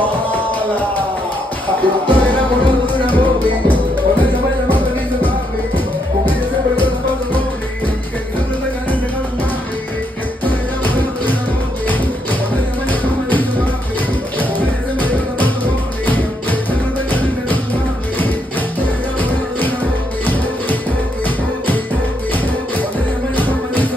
Valhalla.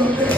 Okay.